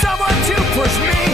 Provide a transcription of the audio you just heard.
Someone to push me.